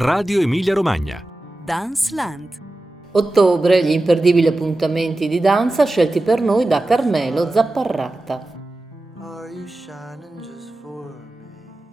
Radio Emilia Romagna. Dance Land. Ottobre, gli imperdibili appuntamenti di danza scelti per noi da Carmelo Zapparrata.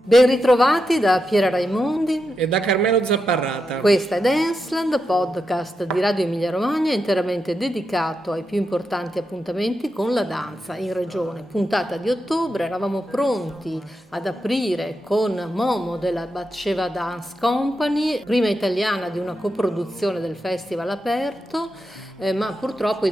Ben ritrovati da Piera Raimondi e da Carmelo Zapparrata. Questa è Danceland, podcast di Radio Emilia Romagna interamente dedicato ai più importanti appuntamenti con la danza in regione. Puntata di ottobre, eravamo pronti ad aprire con Momo della Batsheva Dance Company, prima italiana di una coproduzione del festival aperto. Eh, ma purtroppo i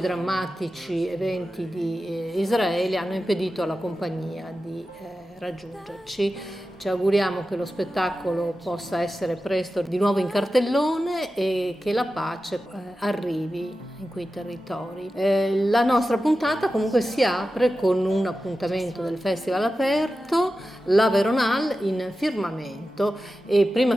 drammatici eventi di eh, Israele hanno impedito alla compagnia di eh, raggiungerci. Ci auguriamo che lo spettacolo possa essere presto di nuovo in cartellone e che la pace eh, arrivi in quei territori. Eh, la nostra puntata comunque si apre con un appuntamento del Festival aperto, la Veronal in firmamento e prima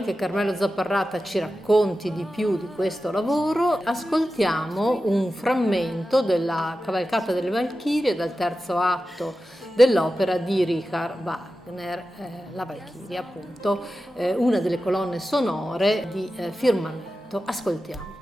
che Carmelo Zapparrata ci racconti di più di questo lavoro, ascoltiamo un frammento della Cavalcata delle Valchirie dal terzo atto dell'opera di Richard Wagner. Eh, la Valchiria appunto, eh, una delle colonne sonore di eh, Firmamento. Ascoltiamo.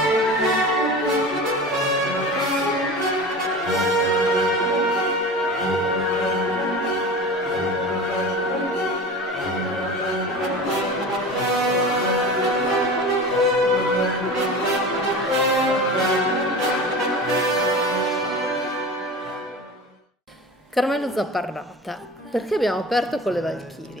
Carmelo Zapparrata, perché abbiamo aperto con le Valchirie?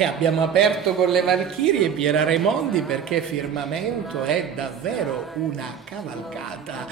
E abbiamo aperto con le Valchirie Piera Raimondi perché Firmamento è davvero una cavalcata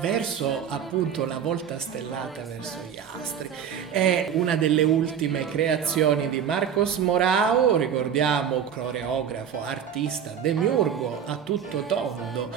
verso appunto la volta stellata verso gli astri. È una delle ultime creazioni di Marcos Morao, ricordiamo coreografo, artista, demiurgo a tutto tondo,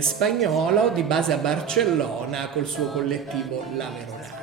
spagnolo di base a Barcellona col suo collettivo La Veronale.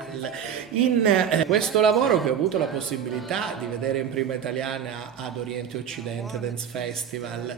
In eh, questo lavoro che ho avuto la possibilità di vedere in prima italiana ad Oriente Occidente Dance Festival.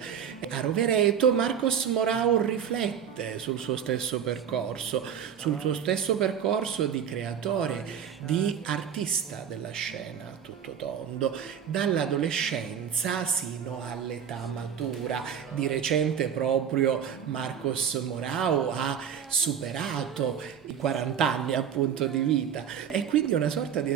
A Rovereto, Marcos Morao riflette sul suo stesso percorso, sul suo stesso percorso di creatore, di artista della scena tutto tondo, dall'adolescenza sino all'età matura. Di recente proprio Marcos Morao ha superato i 40 anni appunto di vita e quindi una sorta di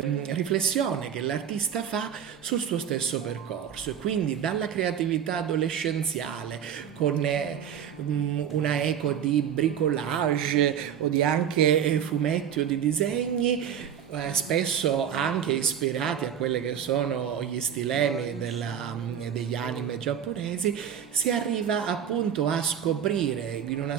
riflessione che l'artista fa sul suo stesso percorso e quindi dalla creatività adolescenziale con eh, una eco di bricolage o di anche eh, fumetti o di disegni eh, spesso anche ispirati a quelli che sono gli stilemi della, mm, degli anime giapponesi, si arriva appunto a scoprire in una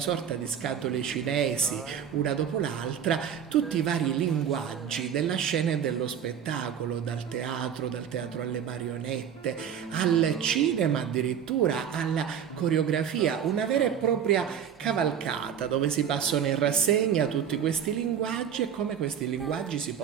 sorta di scatole cinesi, una dopo l'altra, tutti i vari linguaggi della scena e dello spettacolo, dal teatro, dal teatro alle marionette, al cinema addirittura, alla coreografia, una vera e propria cavalcata dove si passano in rassegna tutti questi linguaggi e come questi linguaggi si possono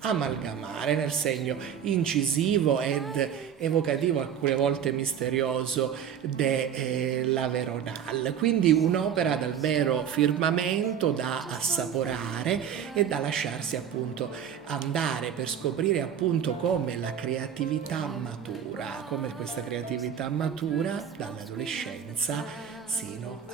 amalgamare nel segno incisivo ed evocativo, alcune volte misterioso, della eh, Veronal. Quindi un'opera dal vero firmamento da assaporare e da lasciarsi appunto andare per scoprire appunto come la creatività matura, come questa creatività matura dall'adolescenza sino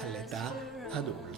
all'età adulta.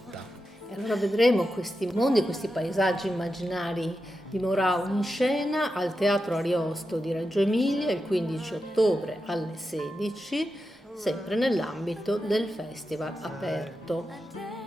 E allora vedremo questi mondi, questi paesaggi immaginari di Morao in scena al Teatro Ariosto di Reggio Emilia il 15 ottobre alle 16, sempre nell'ambito del Festival Aperto.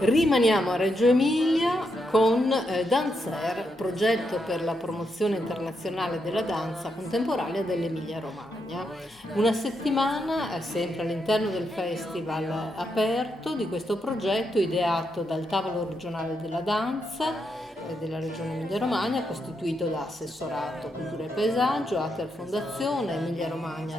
Rimaniamo a Reggio Emilia con eh, Danzer, progetto per la promozione internazionale della danza contemporanea dell'Emilia Romagna. Una settimana, eh, sempre all'interno del festival aperto di questo progetto ideato dal tavolo regionale della danza della Regione Emilia-Romagna, costituito da Assessorato Cultura e Paesaggio, Ater Fondazione, Emilia-Romagna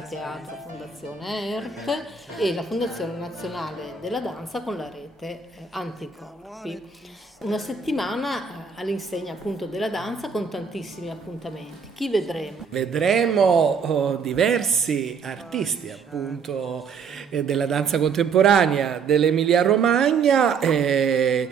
Teatro Fondazione ERT e la Fondazione Nazionale della Danza con la rete eh, Anticorpi. Una settimana eh, all'insegna appunto della danza con tantissimi appuntamenti. Chi vedremo? Vedremo oh, diversi artisti appunto eh, della danza contemporanea dell'Emilia Romagna. Eh,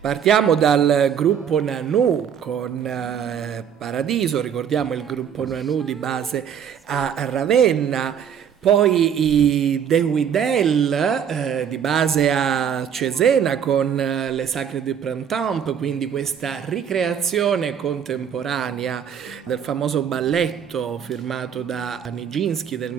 Partiamo dal gruppo Nanu con eh, Paradiso, ricordiamo il gruppo Nanu di base a Ravenna. Poi i De Widel eh, di base a Cesena con eh, le Sacre du Printemps, quindi questa ricreazione contemporanea del famoso balletto firmato da Nijinsky del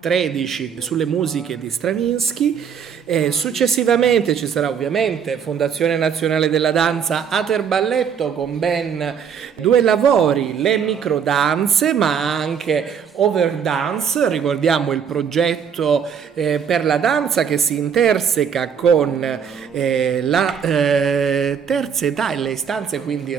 1913 sulle musiche di Stravinsky. E successivamente ci sarà ovviamente Fondazione Nazionale della Danza Ater Balletto con ben due lavori, le microdanze ma anche Overdance, ricordiamo il progetto eh, per la danza che si interseca con eh, la eh, terza età e le istanze quindi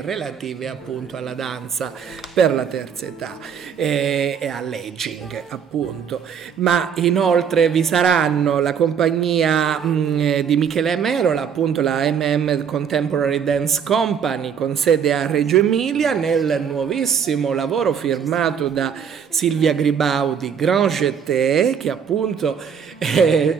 relative appunto alla danza per la terza età eh, e all'aging appunto. Ma inoltre vi saranno la compagnia mh, mm, di Michele Merola, appunto la MM Contemporary Dance Company con sede a Reggio Emilia nel nuovissimo lavoro firmato da Silvia Gribaudi, Grand Jeté, che appunto eh,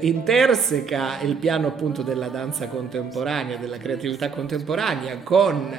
interseca il piano appunto della danza contemporanea, della creatività contemporanea con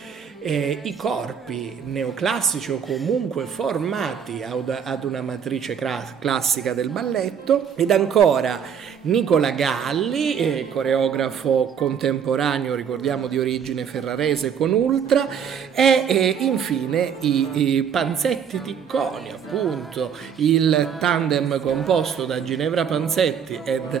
eh, i corpi neoclassici o comunque formati ad, una matrice classica del balletto ed ancora Nicola Galli, eh, coreografo contemporaneo, ricordiamo di origine ferrarese con Ultra, e eh, infine i, i, Panzetti Ticconi, appunto il tandem composto da Ginevra Panzetti ed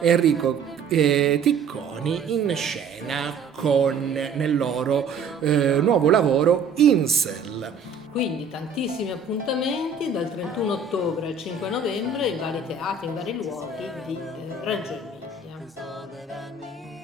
Enrico eh, Ticconi in scena con nel loro eh, nuovo lavoro Insel. Quindi tantissimi appuntamenti dal 31 ottobre al 5 novembre in vari teatri, in vari luoghi di eh, Reggio Emilia.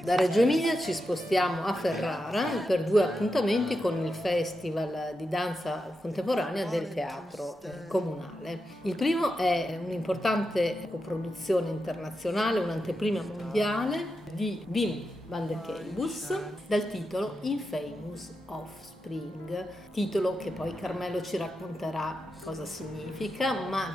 Da Reggio Emilia ci spostiamo a Ferrara per due appuntamenti con il Festival di danza contemporanea del Teatro Comunale. Il primo è un'importante coproduzione internazionale, un'anteprima mondiale di Wim van der Keibus dal titolo Infamous Offspring, titolo che poi Carmelo ci racconterà cosa significa, ma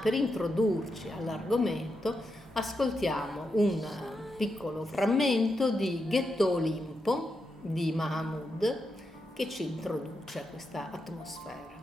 per introdurci all'argomento ascoltiamo un piccolo frammento di Ghetto Olimpo di Mahmoud che ci introduce a questa atmosfera.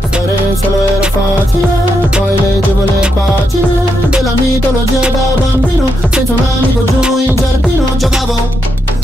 Stare solo era facile, poi leggevo le pagine della mitologia da bambino, senza un amico giù in giardino giocavo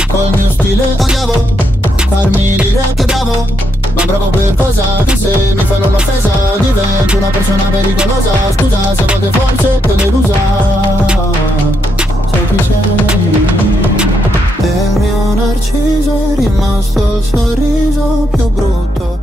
Col mio stile odiavo farmi dire che bravo Ma bravo per cosa? Che se mi fanno un'offesa divento una persona pericolosa Scusa se volte forse più delusa Sai chi sei? Del mio narciso è rimasto il sorriso più brutto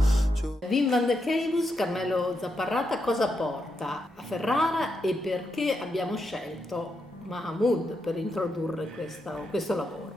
Wim van de Keibus, Carmelo Zapparrata, cosa porta a Ferrara e perché abbiamo scelto Mahmoud per introdurre questo, questo lavoro?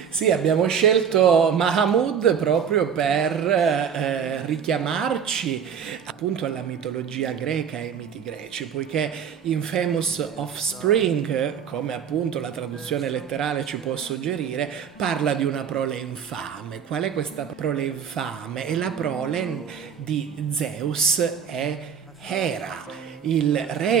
Sì, abbiamo scelto Mahamud proprio per eh, richiamarci appunto alla mitologia greca e ai miti greci, poiché in Famous Offspring, come appunto la traduzione letterale ci può suggerire, parla di una prole infame. Qual è questa prole infame? È la prole di Zeus e Hera il re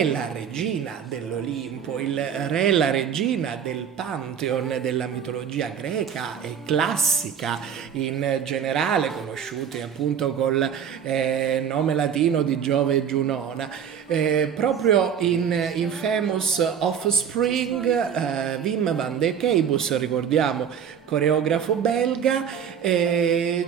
e la regina dell'Olimpo, il re e la regina del Pantheon della mitologia greca e classica in generale, conosciuti appunto col eh, nome latino di Giove e Giunona. Eh, proprio in, in Famous Offspring, eh, Wim van de Keibus, ricordiamo, coreografo belga, eh,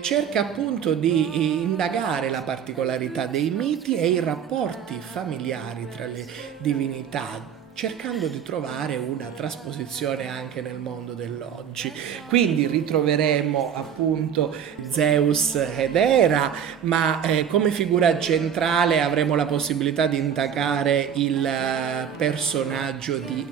cerca appunto di indagare la particolarità dei miti e i rapporti familiari tra le divinità cercando di trovare una trasposizione anche nel mondo dell'oggi. Quindi ritroveremo appunto Zeus ed Era, ma eh, come figura centrale avremo la possibilità di indagare il eh, personaggio di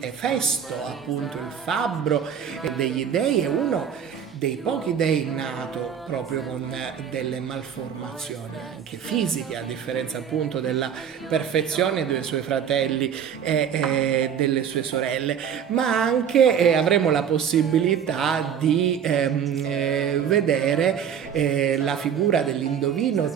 Efesto, appunto il fabbro degli dei, e uno dei pochi dei nato proprio con delle malformazioni anche fisiche, a differenza appunto della perfezione dei suoi fratelli e, delle sue sorelle, ma anche eh, avremo la possibilità di ehm, eh, vedere eh, la figura dell'indovino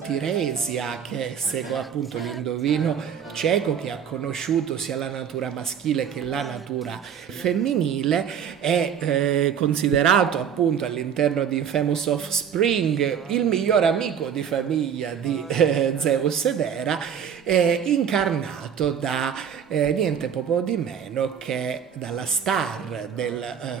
Tiresia che segue appunto l'indovino cieco che ha conosciuto sia la natura maschile che la natura femminile, è considerato appunto all'interno di Infamous Offspring il miglior amico di famiglia di eh, Zeus ed Era, eh, incarnato da eh, niente poco di meno che dalla star del eh,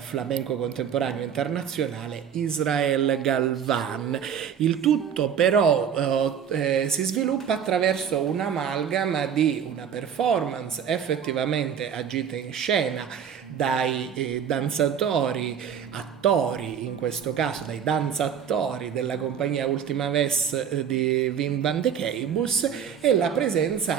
flamenco contemporaneo internazionale Israel Galvan. Il tutto però eh, si sviluppa attraverso un'amalgama di una performance effettivamente agita in scena dai eh, danzatori, attori in questo caso, dai danzatori della compagnia Ultima Ves eh, di Wim van de Keibus e la presenza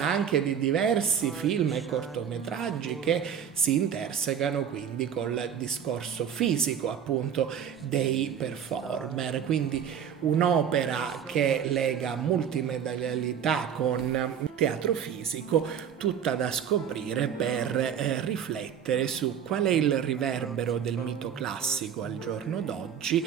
anche di diversi film e cortometraggi che si intersecano quindi col discorso fisico appunto dei performer, quindi un'opera che lega multimedialità con teatro fisico, tutta da scoprire per eh, riflettere su qual è il riverbero del mito classico al giorno d'oggi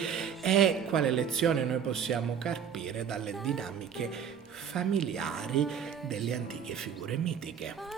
e quale lezione noi possiamo carpire dalle dinamiche familiari delle antiche figure mitiche.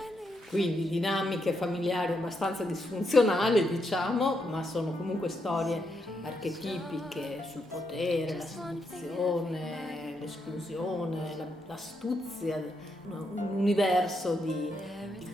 Quindi dinamiche familiari abbastanza disfunzionali, diciamo, ma sono comunque storie archetipiche sul potere, la seduzione, l'esclusione, l'astuzia, un universo di,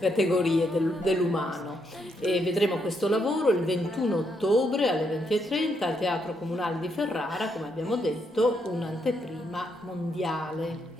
categorie del, dell'umano. E vedremo questo lavoro il 21 ottobre alle 20.30 al Teatro Comunale di Ferrara, come abbiamo detto, un'anteprima mondiale,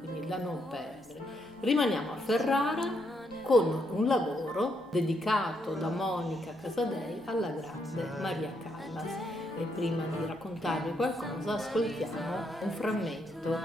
quindi da non perdere. Rimaniamo a Ferrara con un lavoro dedicato da Monica Casadei alla grande Maria Callas. E prima di raccontarvi qualcosa ascoltiamo un frammento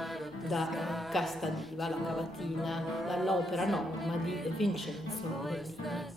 da Casta Diva, la cavatina, dall'opera Norma di Vincenzo Bellini.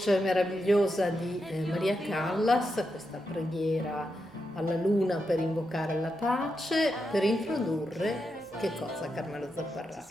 Voce meravigliosa di eh, Maria Callas, questa preghiera alla luna per invocare la pace, per introdurre che cosa Carmelo Zapparrà?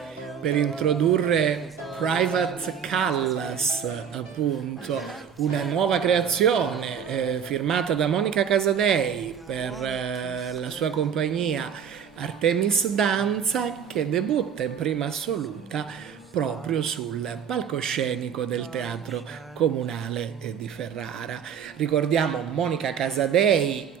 Per introdurre Private Callas, appunto, una nuova creazione eh, firmata da Monica Casadei per eh, la sua compagnia Artemis Danza che debutta in prima assoluta proprio sul palcoscenico del Teatro Comunale di Ferrara. Ricordiamo Monica Casadei,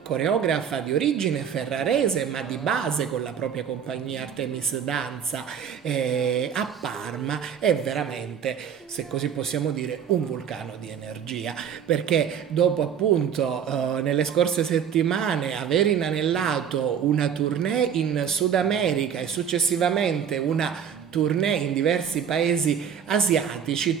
coreografa di origine ferrarese ma di base con la propria compagnia Artemis Danza eh, a Parma è veramente, se così possiamo dire, un vulcano di energia perché dopo appunto eh, nelle scorse settimane aver inanellato una tournée in Sud America e successivamente una tournée in diversi paesi asiatici,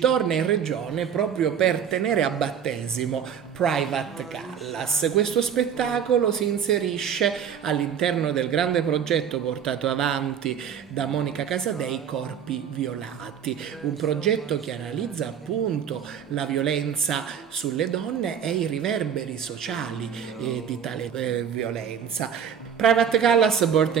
torna in regione proprio per tenere a battesimo Private Callas. Questo spettacolo si inserisce all'interno del grande progetto portato avanti da Monica Casadei, Corpi Violati, un progetto che analizza appunto la violenza sulle donne e i riverberi sociali eh, di tale eh, violenza. Private Callas porta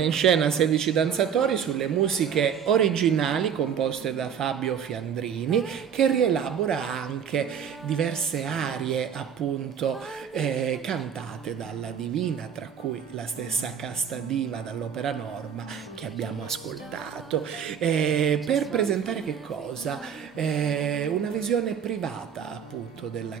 in scena 16 danzatori sulle musiche originali composte da Fabio Fiandrini che rielabora anche diverse arie appunto eh, cantate dalla Divina tra cui la stessa Casta Diva dall'opera Norma che abbiamo ascoltato eh, per presentare che cosa? Eh, una visione privata appunto della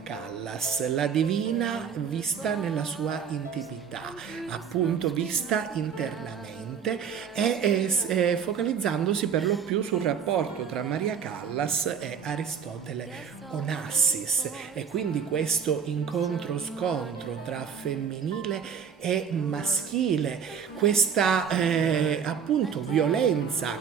Callas la Divina vista nella sua intimità appunto vista vista internamente e, e, focalizzandosi per lo più sul rapporto tra Maria Callas e Aristotele Onassis. E quindi questo incontro-scontro tra femminile e maschile, questa eh, appunto violenza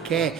che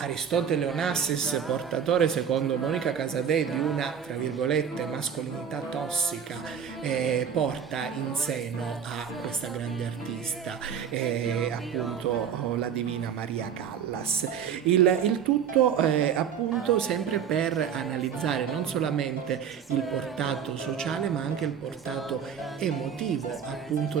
Aristotele Onassis, portatore secondo Monica Casadei di una, tra virgolette, mascolinità tossica, eh, porta in seno a questa grande artista, eh, appunto oh, la divina Maria Callas. Il, il tutto eh, appunto sempre per analizzare non solamente il portato sociale ma anche il portato emotivo appunto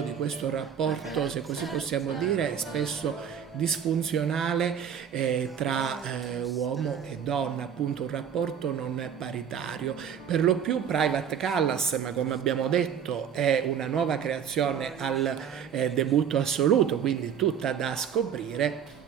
di questo rapporto, se così possiamo dire, spesso disfunzionale eh, tra eh, uomo e donna, appunto un rapporto non paritario. Per lo più Private Callas, ma come abbiamo detto è una nuova creazione al eh, debutto assoluto, quindi tutta da scoprire,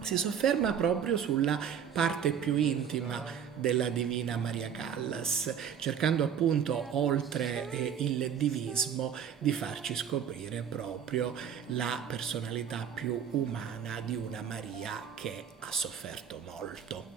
si sofferma proprio sulla parte più intima della Divina Maria Callas, cercando appunto oltre eh, il divismo di farci scoprire proprio la personalità più umana di una Maria che ha sofferto molto.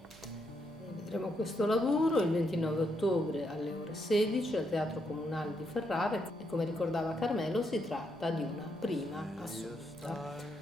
Vedremo questo lavoro il 29 ottobre alle ore 16 al Teatro Comunale di Ferrara e come ricordava Carmelo si tratta di una prima assoluta.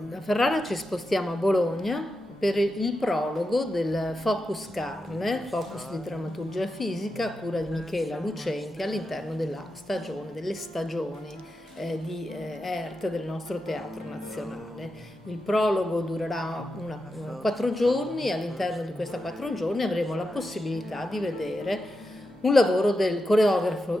Da Ferrara ci spostiamo a Bologna per il prologo del Focus Carne, Focus di drammaturgia fisica, cura di Michela Lucenti all'interno della stagione, delle stagioni eh, di eh, ERT del nostro Teatro Nazionale. Il prologo durerà una, una, quattro giorni e all'interno di questi quattro giorni avremo la possibilità di vedere un lavoro del coreografo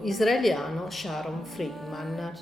israeliano Sharon Friedman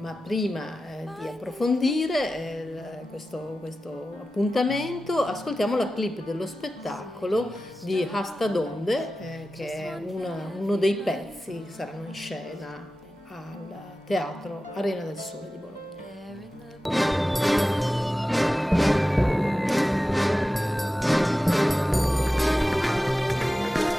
ma prima eh, di approfondire eh, questo, questo, appuntamento ascoltiamo la clip dello spettacolo di Hasta Donde eh, che è una, uno dei pezzi che saranno in scena al Teatro Arena del Sole di Bologna.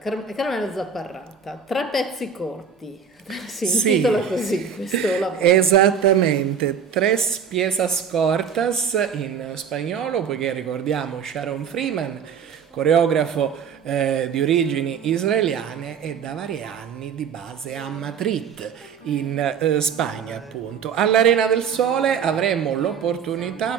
Car- Carmelo Zapparrata, tre pezzi corti, si intitola sì, così questo lavoro. Esattamente, tres piezas cortas in spagnolo, poiché ricordiamo Sharon Freeman, coreografo eh, di origini israeliane e da vari anni di base a Madrid in eh, Spagna appunto. All'Arena del Sole avremo l'opportunità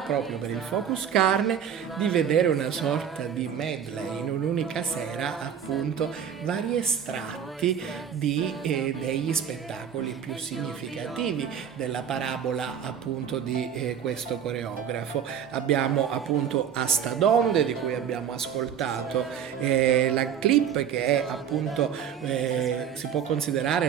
proprio per il Focus Carne di vedere una sorta di medley in un'unica sera appunto vari estratti di, eh, degli spettacoli più significativi della parabola appunto di eh, questo coreografo. Abbiamo appunto Asta Donde di cui abbiamo ascoltato eh, la clip che è appunto eh, si può considerare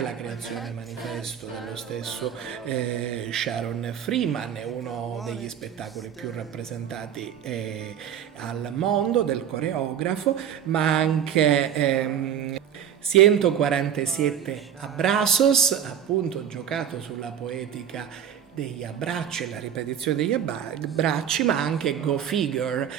la creazione manifesta testo dello stesso eh, Sharon Freeman, è uno degli spettacoli più rappresentati eh, al mondo del coreografo, ma anche... Ehm, 147 abrazos, appunto giocato sulla poetica degli abbracci e la ripetizione degli abbracci, ma anche Go Figure,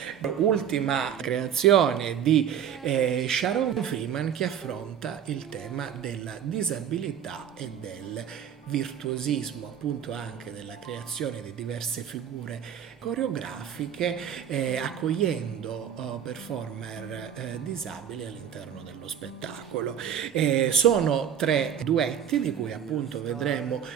ultima creazione di eh, Sharon Freeman che affronta il tema della disabilità e del virtuosismo appunto anche della creazione di diverse figure coreografiche eh, accogliendo oh, performer eh, disabili all'interno dello spettacolo. Eh, sono tre duetti di cui appunto vedremo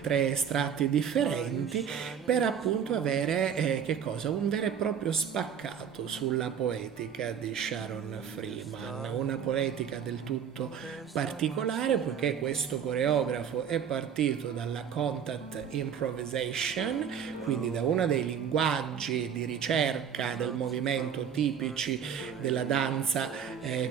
tre estratti differenti per appunto avere eh, che cosa? un vero e proprio spaccato sulla poetica di Sharon Freeman, una poetica del tutto particolare poiché questo coreografo è partito dalla contact improvisation, quindi da uno dei linguaggi linguaggi di ricerca del movimento tipici della danza eh,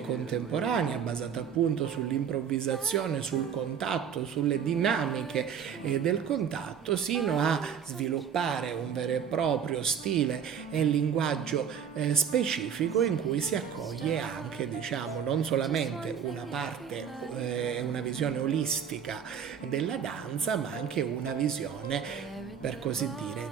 contemporanea, basata appunto sull'improvvisazione, sul contatto, sulle dinamiche eh, del contatto, sino a sviluppare un vero e proprio stile e linguaggio eh, specifico in cui si accoglie anche, diciamo, non solamente una parte, eh, una visione olistica della danza, ma anche una visione per così dire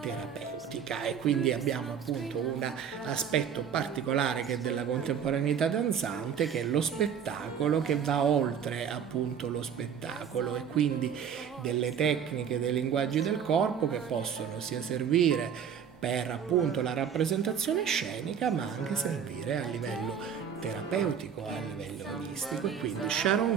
terapeutica. E quindi abbiamo appunto un aspetto particolare che è della contemporaneità danzante che è lo spettacolo che va oltre appunto lo spettacolo e quindi delle tecniche, dei linguaggi del corpo che possono sia servire per appunto la rappresentazione scenica ma anche servire a livello terapeutico a livello olistico e quindi Sharon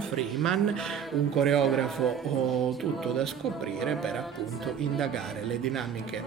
Freeman, un coreografo oh, tutto da scoprire per appunto indagare le dinamiche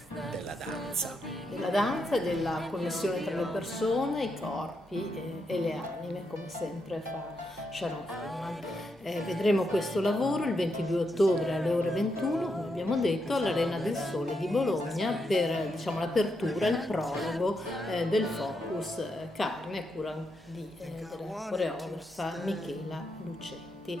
della danza. Della danza e della connessione tra le persone, i corpi e, e le anime, come sempre fa Sharon Freeman. Eh, vedremo questo lavoro il 22 ottobre alle ore 21, come abbiamo detto, all'Arena del Sole di Bologna per diciamo, l'apertura, il prologo eh, del Focus eh, Carne a cura di, eh, della coreografa Michela Lucetti.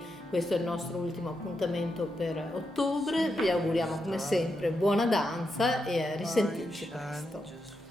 Questo è il nostro ultimo appuntamento per ottobre, vi auguriamo come sempre buona danza e a risentirci presto.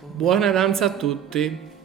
Buona danza a tutti!